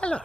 Hello,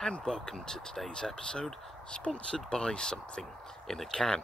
and welcome to today's episode, sponsored by Something in a Can.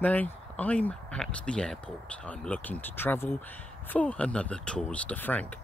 Now, I'm at the airport. I'm looking to travel for another Tours de Frank.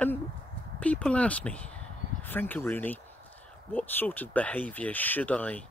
And people ask me, Frankaroonie, what sort of behaviour should I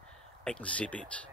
exhibit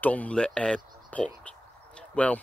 dans l'airport? Well,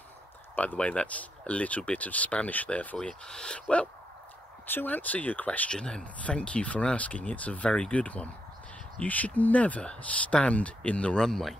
by the way, that's a little bit of Spanish there for you. Well, to answer your question, and thank you for asking, it's a very good one. You should never stand in the runway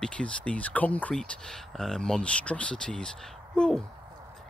because these concrete uh, monstrosities will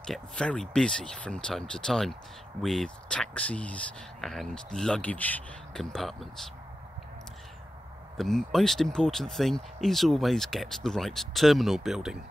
get very busy from time to time with taxis and luggage compartments. The most important thing is always get the right terminal building,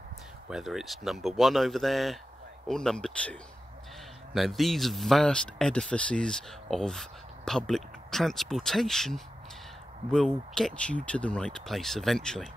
whether it's number one over there or number two. Now, these vast edifices of public transportation will get you to the right place eventually.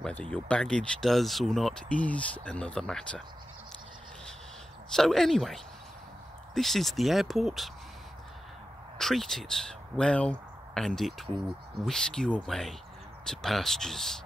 Whether your baggage does or not is another matter. So, anyway, this is the airport. Treat it well, and it will whisk you away to pastures.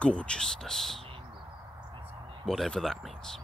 Gorgeousness. Whatever that means.